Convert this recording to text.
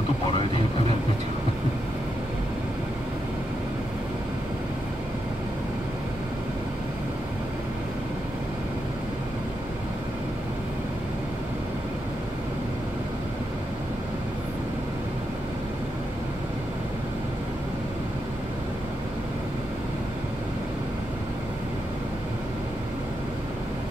그것도 벌어야 되니까